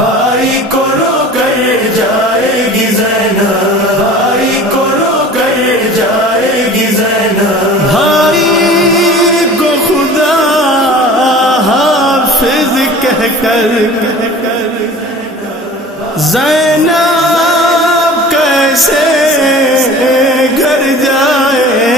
بھائی کو رو کر جائے گی زینا بھائی کو رو کر جائے گی زینا بھائی کو خدا حافظ کہہ کر زینا کیسے گھر جائے؟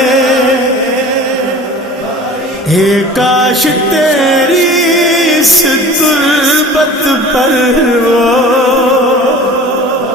ہے کاش تیری ستربت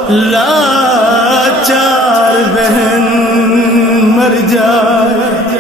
لا چال بہن مر جائے۔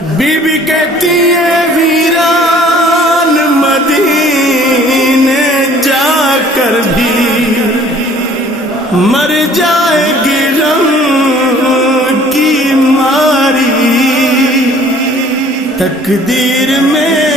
بی بی کہتی ہے، ویران مدینے جا کر بھی مر جائے گی کی ماری۔ تقدیر میں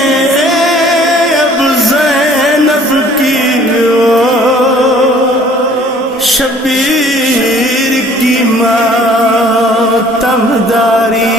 تمداری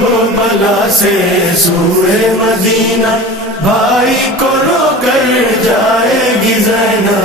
و بلا سے سور مدینہ بھائی کو رو کر جائے گی زینا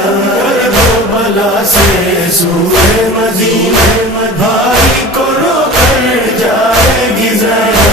و بلا سے سور مدینہ بھائی کو رو کر جائے گی زینا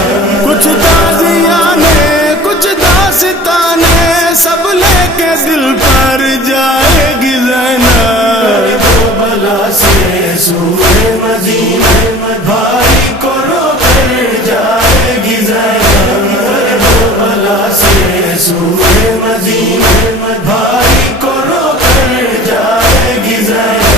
کچھ تازیاں نے کچھ داستان سب لے کے دل پر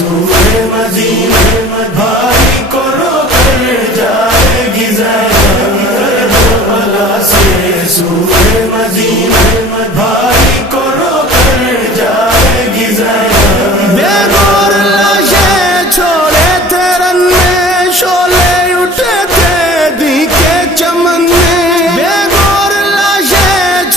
Sou eu, Madinha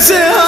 谢谢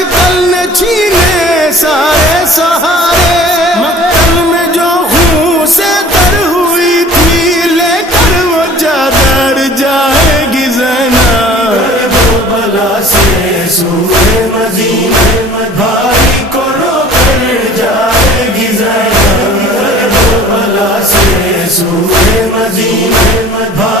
مدینہ مدینہ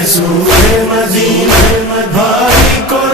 رسول مدینہ بھائی کو